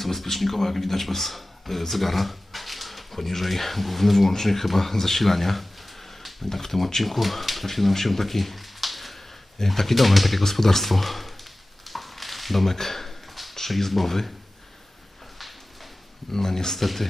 Tablica bezpiecznikowa, jak widać, bez zegara. Poniżej główny wyłącznik chyba zasilania. Tak w tym odcinku trafi nam się taki, e, taki domek, takie gospodarstwo. Domek trzyizbowy. No niestety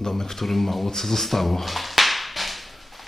domek, w którym mało co zostało.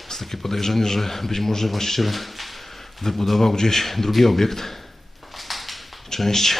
Jest takie podejrzenie, że być może właściciel wybudował gdzieś drugi obiekt. Część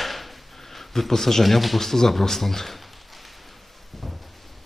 wyposażenia po prostu zabrał stąd.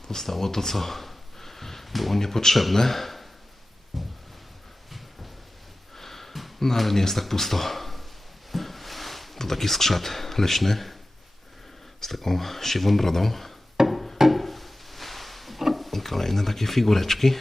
Zostało to, co było niepotrzebne. No ale nie jest tak pusto. To taki skrzat leśny z taką siwą brodą. I kolejne takie figureczki.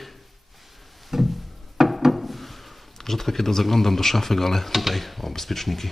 Rzadko kiedy zaglądam do szafek, ale tutaj o bezpieczniki.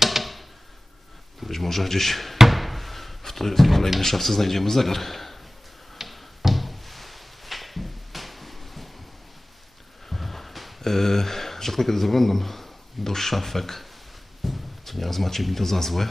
Być może gdzieś w kolejnej szafce znajdziemy zegar. Rzadko kiedy zaglądam do szafek, co nieraz macie mi to za złe.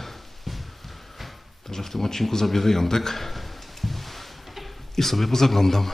Także w tym odcinku zrobię wyjątek i sobie pozaglądam.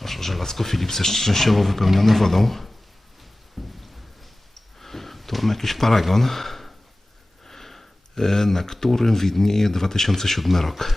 Proszę, żelazko Philips jest częściowo wypełnione wodą. Tu mam jakiś paragon, e, na którym widnieje 2007 rok.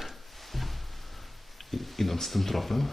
Idąc tym tropem,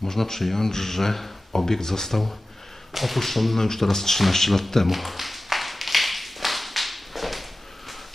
można przyjąć, że obiekt został opuszczony już teraz 13 lat temu.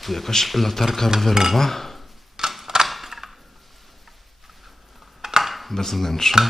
Tu jakaś latarka rowerowa. Bez wnętrza.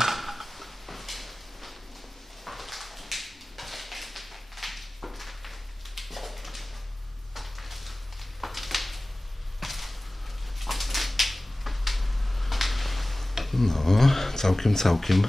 No, całkiem, całkiem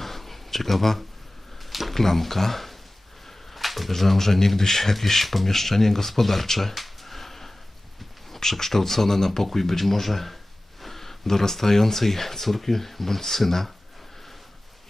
ciekawa klamka. Podejrzewam, że niegdyś jakieś pomieszczenie gospodarcze przekształcone na pokój być może dorastającej córki bądź syna,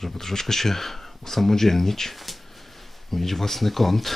żeby troszeczkę się usamodzielnić, mieć własny kąt.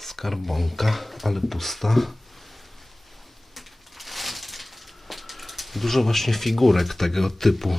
Skarbonka, ale pusta. Dużo właśnie figurek tego typu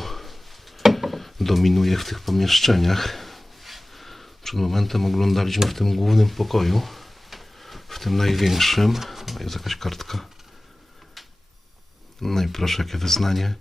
dominuje w tych pomieszczeniach. Przed momentem oglądaliśmy w tym głównym pokoju, w tym największym. O, jest jakaś kartka. No i proszę, jakie wyznanie.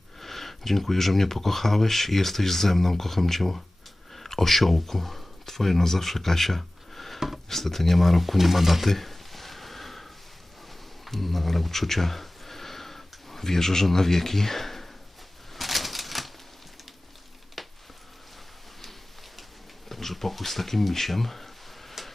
Dziękuję, że mnie pokochałeś i jesteś ze mną. Kocham cię, osiołku. Twoje na zawsze, Kasia. Niestety nie ma roku, nie ma daty. No ale uczucia wierzę, że na wieki. Także pokój z takim misiem.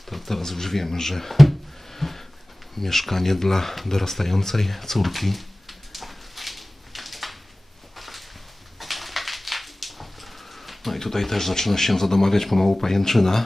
To teraz już wiemy, że mieszkanie dla dorastającej córki. No i tutaj też zaczyna się zadomawiać pomału pajęczyna.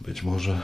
Być może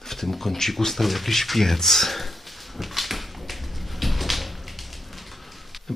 w tym kąciku stał jakiś piec.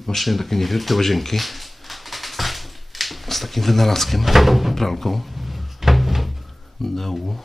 W maszynie takie niewielkie łazienki z takim wynalazkiem, pralką dołu.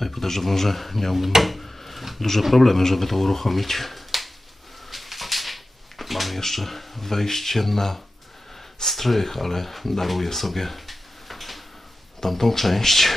No i podejrzewam, że miałbym duże problemy, żeby to uruchomić. Mamy jeszcze wejście na strych, ale daruję sobie tamtą część.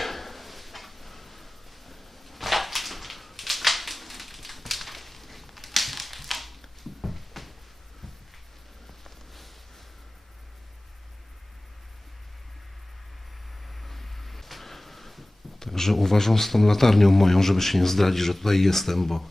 Także uważam z tą latarnią moją, żeby się nie zdradzić, że tutaj jestem, bo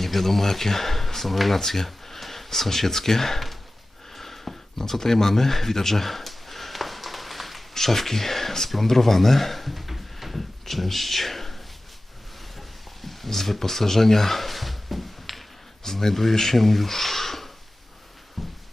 nie wiadomo jakie są relacje sąsiedzkie. No co tutaj mamy? Widać, że szafki splądrowane. Część z wyposażenia znajduje się już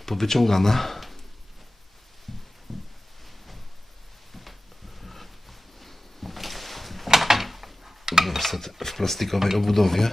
powyciągana. W plastikowej obudowie.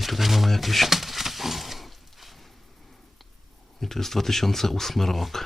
I tutaj mamy jakieś... I to jest 2008 rok.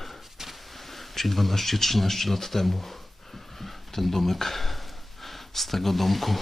Czyli 12-13 lat temu. Ten domek z tego domku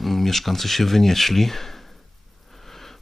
mieszkańcy się wynieśli.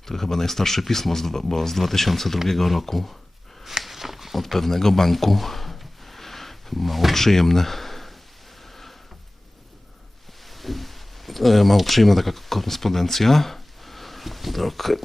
To chyba najstarsze pismo, z dwa- bo z 2002 roku od pewnego banku. Mało przyjemne. E, Mało przyjemna taka korespondencja. Trochę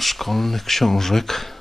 szkolnych książek.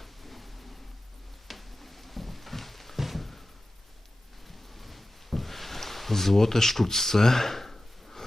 Złote sztuczce.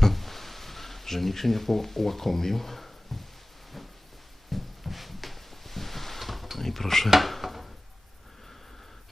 Że nikt się nie połakomił. No i proszę.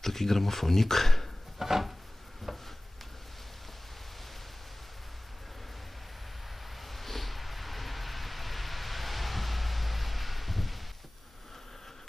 Taki gramofonik.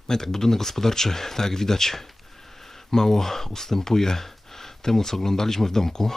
No i tak, budynek gospodarczy, tak jak widać, mało ustępuje temu, co oglądaliśmy w domku.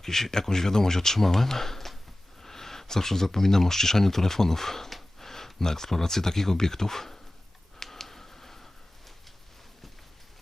Jakieś, jakąś wiadomość otrzymałem. Zawsze zapominam o ściszaniu telefonów na eksplorację takich obiektów.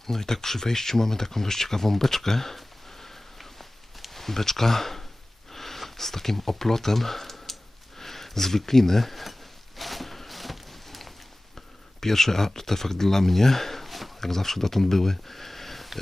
No i tak przy wejściu mamy taką dość ciekawą beczkę. Beczka z takim oplotem z wykliny. Pierwszy artefakt dla mnie. Jak zawsze dotąd były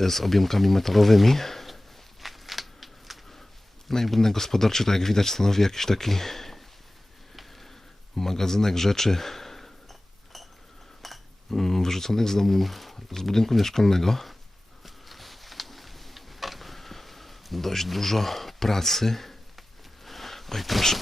e, z objemkami metalowymi. No i budynek gospodarczy, tak jak widać, stanowi jakiś taki magazynek rzeczy mm, wyrzuconych z domu, z budynku mieszkalnego. Dość dużo pracy. Oj, proszę.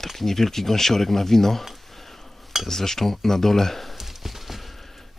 Taki niewielki gąsiorek na wino. To jest zresztą na dole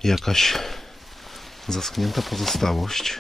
jakaś zaschnięta pozostałość.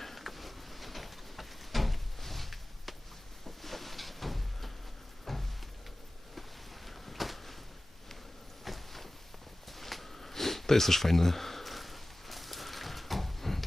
To jest też fajne.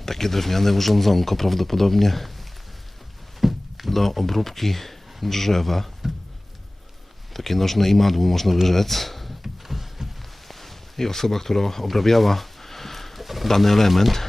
Takie drewniane urządzonko, prawdopodobnie do obróbki drzewa. Takie nożne imadło, można by rzec. I osoba, która obrabiała dany element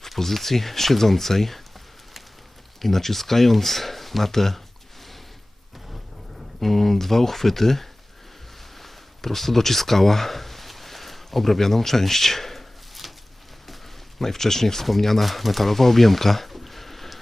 w pozycji siedzącej i naciskając na te mm, dwa uchwyty po prostu dociskała obrabianą część. Najwcześniej wspomniana metalowa objemka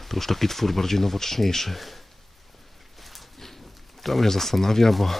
to już taki twór bardziej nowocześniejszy. To mnie zastanawia, bo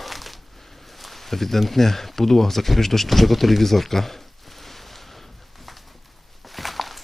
ewidentnie pudło z jakiegoś dość dużego telewizorka.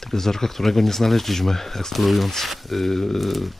Telewizorka, którego nie znaleźliśmy eksplorując yy,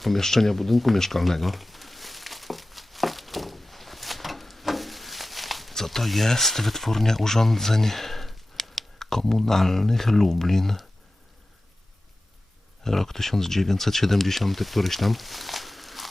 pomieszczenia budynku mieszkalnego. To jest? Wytwórnia urządzeń komunalnych Lublin. Rok 1970 któryś tam.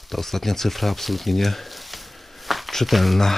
Ta ostatnia cyfra absolutnie nie czytelna.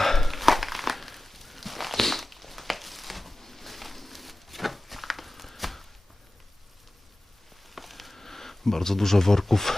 Bardzo dużo worków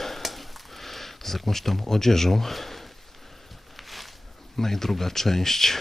z jakąś tam odzieżą. No i druga część,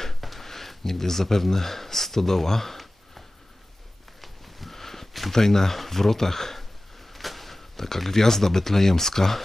niegdyś zapewne stodoła. Tutaj na wrotach taka gwiazda betlejemska.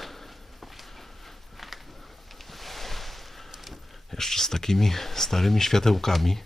Jeszcze z takimi starymi światełkami.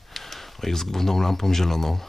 O ich z główną lampą zieloną.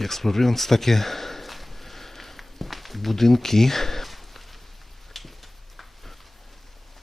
I eksplorując takie budynki,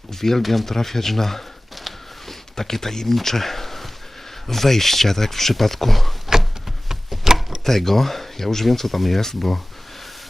uwielbiam trafiać na takie tajemnicze wejścia, tak jak w przypadku tego. Ja już wiem, co tam jest, bo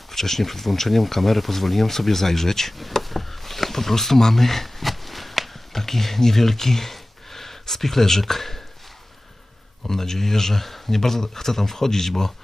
wcześniej przed włączeniem kamery pozwoliłem sobie zajrzeć. Po prostu mamy taki niewielki spichlerzyk. Mam nadzieję, że nie bardzo chcę tam wchodzić, bo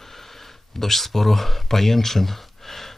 dość sporo pajęczyn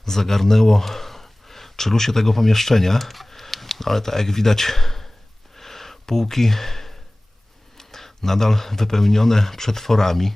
zagarnęło czelusie tego pomieszczenia. Ale tak jak widać półki nadal wypełnione przetworami.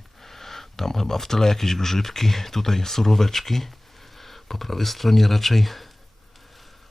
Tam chyba w tyle jakieś grzybki, tutaj suróweczki. Po prawej stronie raczej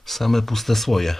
same puste słoje.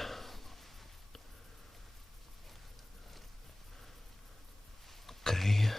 Okej.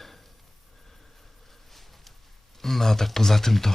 No a tak poza tym to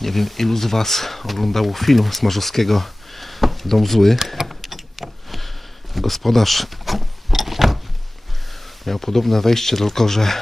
nie wiem ilu z Was oglądało film Smarzowskiego Dom Zły. Gospodarz miał podobne wejście, tylko że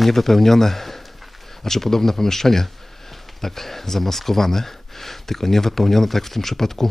niewypełnione, znaczy podobne pomieszczenie, tak zamaskowane, tylko nie wypełnione, tak w tym przypadku,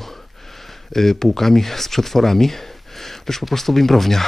y, półkami z przetworami, lecz po prostu bimbrownia.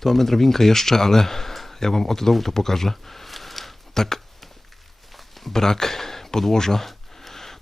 Tu mamy drabinkę jeszcze, ale ja Wam od dołu to pokażę. Tak brak podłoża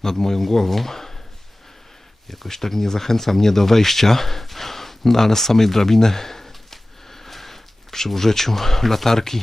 nad moją głową. Jakoś tak nie zachęca mnie do wejścia, no ale z samej drabiny przy użyciu latarki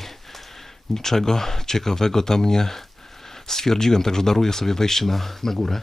niczego ciekawego tam nie stwierdziłem, także daruję sobie wejście na, na górę.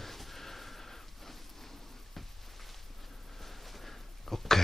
Ok.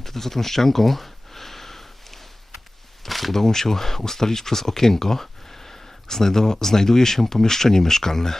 I tutaj za tą ścianką udało mi się ustalić przez okienko. Znajduje się pomieszczenie mieszkalne.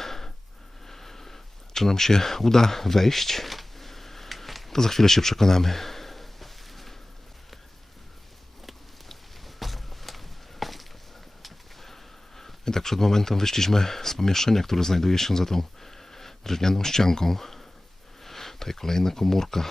Czy nam się uda wejść? To za chwilę się przekonamy. I tak przed momentem wyszliśmy z pomieszczenia, które znajduje się za tą drewnianą ścianką. Tutaj kolejna komórka.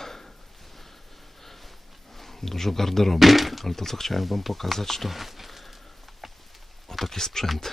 Dużo garderoby, ale to co chciałem Wam pokazać to o taki sprzęt.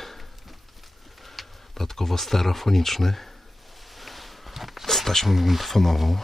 Dodatkowo stereofoniczny z taśmą magnetofonową.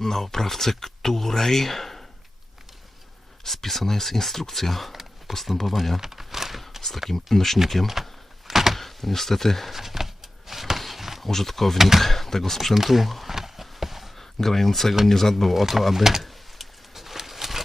Na oprawce której spisana jest instrukcja postępowania z takim nośnikiem. No niestety użytkownik tego sprzętu grającego nie zadbał o to, aby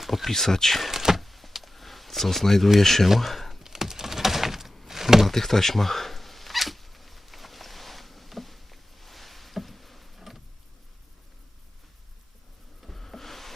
opisać co znajduje się na tych taśmach.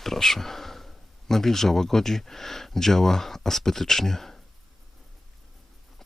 Proszę. Nawilża, łagodzi, działa aspetycznie.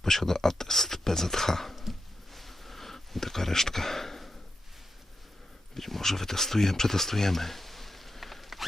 Posiada atest PZH. I taka resztka. Być może wytestujemy, przetestujemy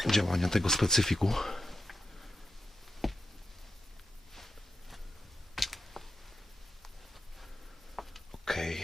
działania tego specyfiku. Okej.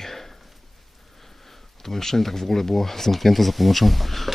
To pomieszczenie tak w ogóle było zamknięte za pomocą,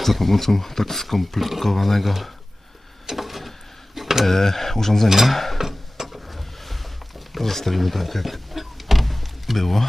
za pomocą tak skomplikowanego e, urządzenia. Zostawimy tak jak było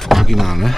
w oryginale.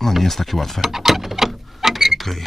No nie jest takie łatwe. Okej.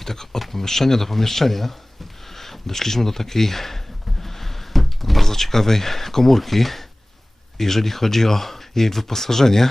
I tak od pomieszczenia do pomieszczenia doszliśmy do takiej bardzo ciekawej komórki. Jeżeli chodzi o jej wyposażenie,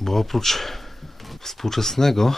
bo oprócz współczesnego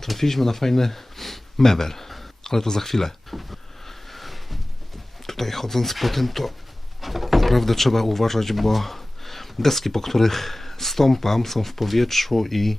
trafiliśmy na fajny mebel, ale to za chwilę. Tutaj chodząc po tym to naprawdę trzeba uważać, bo deski, po których stąpam są w powietrzu i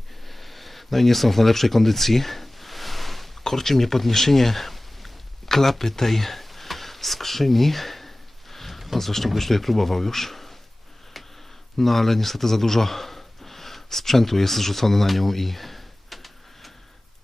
no i nie są w najlepszej kondycji. Korci mnie podniesienie klapy tej skrzyni. No zresztą ktoś tutaj próbował już. No ale niestety za dużo sprzętu jest zrzucone na nią i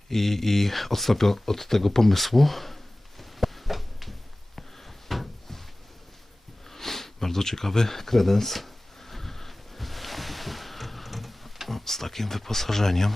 i, i odstąpię od tego pomysłu. Bardzo ciekawy kredens. Z takim wyposażeniem.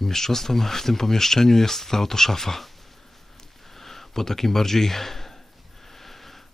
I mistrzostwem w tym pomieszczeniu jest ta oto szafa. Po takim bardziej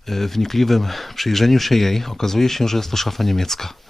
e, wnikliwym przyjrzeniu się jej okazuje się, że jest to szafa niemiecka.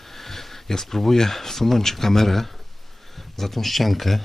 Ja spróbuję wsunąć kamerę za tą ściankę.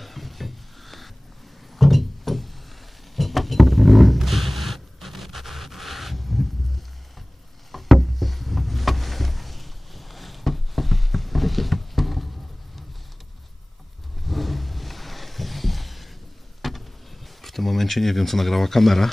W tym momencie nie wiem, co nagrała kamera,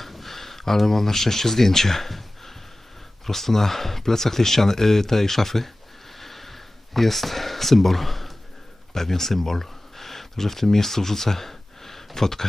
ale mam na szczęście zdjęcie. Po prostu na plecach tej ściany, y, tej szafy jest symbol. Pewien symbol. Także w tym miejscu wrzucę fotkę.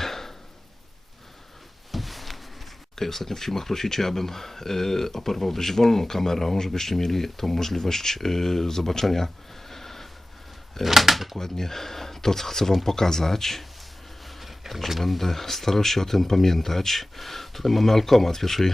Okay, ostatnio w filmach prosicie, abym y, operował dość wolną kamerą, żebyście mieli tą możliwość y, zobaczenia y, dokładnie to, co chcę Wam pokazać. Także będę starał się o tym pamiętać. Tutaj mamy alkomat. Pierwszej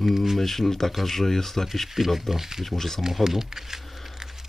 myśl taka, że jest to jakiś pilot do być może samochodu.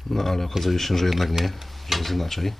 No ale okazuje się, że jednak nie, że jest inaczej.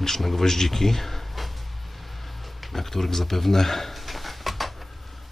Liczne gwoździki, na których zapewne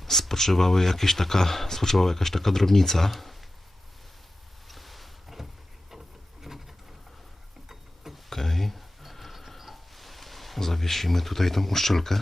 spoczywały jakieś taka, spoczywała jakaś taka drobnica. Okej. Zawiesimy tutaj tą uszczelkę,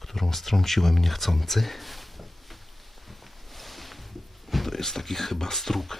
którą strąciłem niechcący. Jest taki chyba struk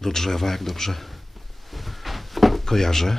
do drzewa, jak dobrze kojarzę.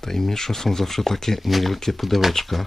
Tajemnicze są zawsze takie niewielkie pudełeczka.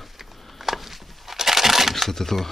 Niestety to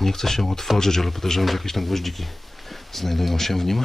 nie chce się otworzyć, ale podejrzewam, że jakieś tam gwoździki znajdują się w nim.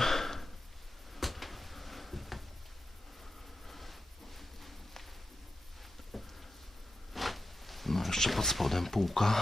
No jeszcze pod spodem półka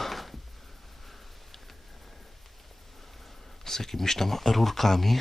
z jakimiś tam rurkami.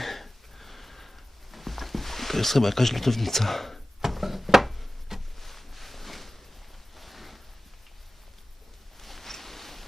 To jest chyba jakaś lutownica.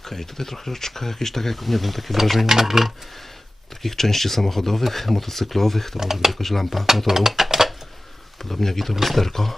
Okej, tutaj troszeczkę jakieś tak jak, nie wiem, takie wrażenie jakby takich części samochodowych, motocyklowych, to może być jakaś lampa motoru. Podobnie jak i to lusterko.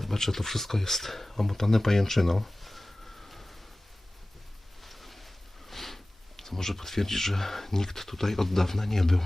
Zobaczę, to wszystko jest omotane pajęczyną. Może potwierdzić, że nikt tutaj od dawna nie był.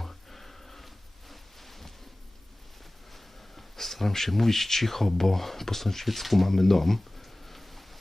Staram się mówić cicho, bo po sąsiedzku mamy dom.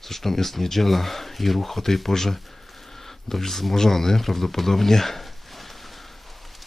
Zresztą jest niedziela i ruch o tej porze dość wzmożony. Prawdopodobnie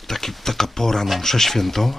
taki, taka pora na mszę świętą.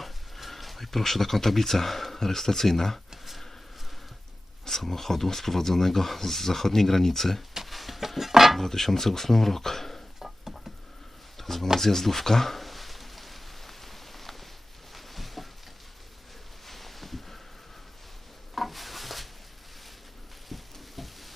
No i proszę, taką tablicę rejestracyjna samochodu sprowadzonego z zachodniej granicy. 2008 rok. Tak zwana zjazdówka.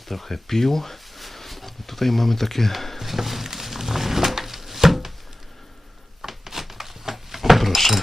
Trochę pił. Tutaj mamy takie proszę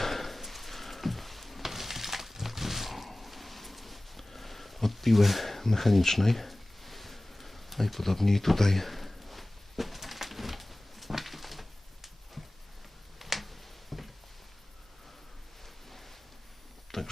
od piły mechanicznej najpodobniej tutaj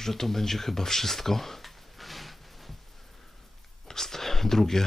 także to będzie chyba wszystko to jest drugie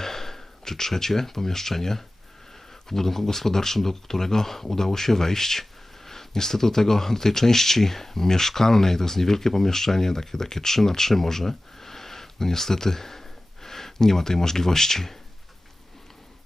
czy trzecie pomieszczenie w budynku gospodarczym, do którego udało się wejść. Niestety do, tego, do tej części mieszkalnej, to jest niewielkie pomieszczenie, takie, takie 3 na 3 może, no niestety nie ma tej możliwości.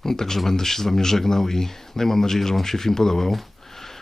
No, także będę się z Wami żegnał i, no i mam nadzieję, że Wam się film podobał,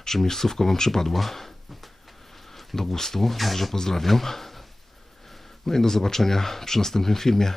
że miejscówka Wam przypadła do gustu. Także pozdrawiam. No i do zobaczenia przy następnym filmie.